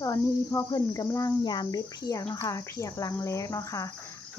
ตอนนี้พ่อเพิ่นกำลังยามเบ็ดเพียกเนาะค่ะเพียกลังแรกเนาะค่ะ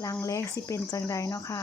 ลังแรกสิเป็นจังใดเนาะค่ะ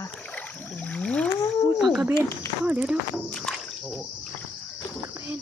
โอ้ยปลากระเบนพ่อเดี๋ยวเดี๋ยวโอ้โหกระเบน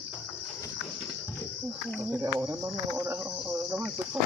โอ้โหเอาเอาน้ำน้ำเอาเอาเอาเอาน้ำมันปุ๊บเอา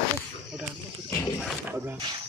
เอาดำเอาดำ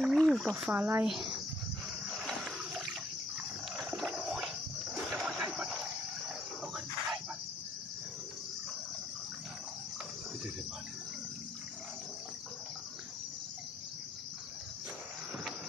อ้ปลาฟ้าไล่อาขึ้นไข่มันไปเจอกันมัน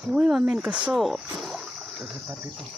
อุ้ยว่าแม่นกระโสบเอาขึ้นตัดนิดนึง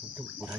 มันต้องอะไร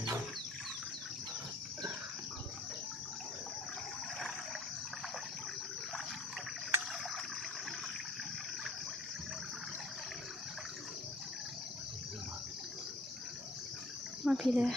มาพี่เลย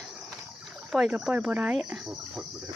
ปล่อยก็ปล่อยบ่ได้โอ้กระพดหมดเลย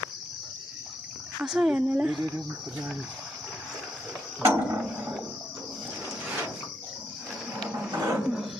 เอาใส่อันนี้เลยเดี๋ยวเดี๋ยวมันเป็นยังไงนี่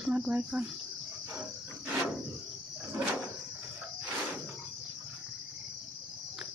มัดไว้ก่อน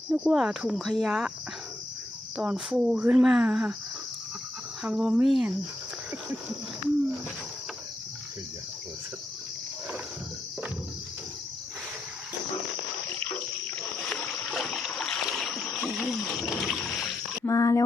นึกว่าถุงขยะ ตอนฟูขึ้นมาค่ะฮังโบเมน เฮ้ยอย่าหัวสัตว์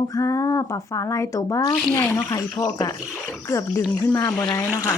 นาะค่ะปลาฟ้าลายตัวบ้าใหญ่เนาะค่ะอีพ่อกะเกือบดึงขึ้นมาบ่ได้เนาะค่ะ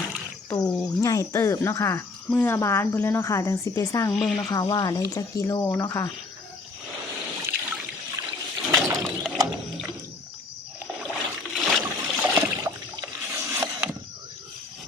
ตัวใหญ่เติบเนาะค่ะ เมื่อบานพุ่นแล้วเนาะค่ะจังสิไปสร้างเบิ่งเนาะค่ะว่าได้จักกิโลเนาะค่ะ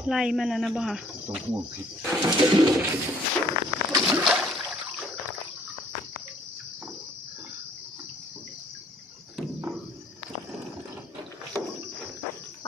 ไล่มันนะนะบ่ค่ะต้องห่วงผิด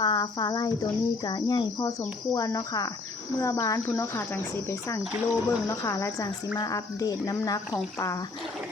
ลาฟ้าไล่ตัวนี้ก็ใหญ่พอสมควรเนาะค่ะ เมื่อบ้านพุ่นเนาะค่ะจังสิไปสั่งกิโลเบิ่งเนาะค่ะ และจังสิมาอัปเดตน้ำหนักของปลา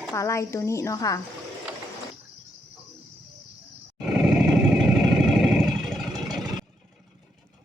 ฟ้าไล่ตัวนี้เนาะค่ะ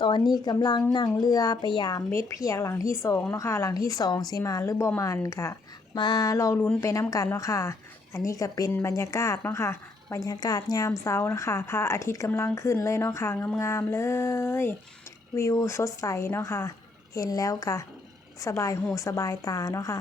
ตอนนี้กำลังนั่งเรือไปยามเบ็ดเพียกหลังที่สองเนาะค่ะหลังที่สองสิมาหรือบ่มันค่ะ มารอลุ้นไปน้ำกันเนาะค่ะ อันนี้ก็เป็นบรรยากาศเนาะค่ะ บรรยากาศยามเช้านะคะพระอาทิตย์กำลังขึ้นเลยเนาะค่ะงามๆเลย วิวสดใสเนาะค่ะ เห็นแล้วกะสบายหูสบายตาเนาะค่ะ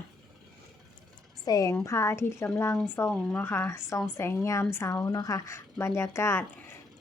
แสงพระอาทิตย์กำลังส่องเนาะค่ะส่องแสงยามเช้าเนาะค่ะ บรรยากาศ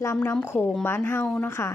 ลำน้ำโขงบ้านเฮาเนาะค่ะ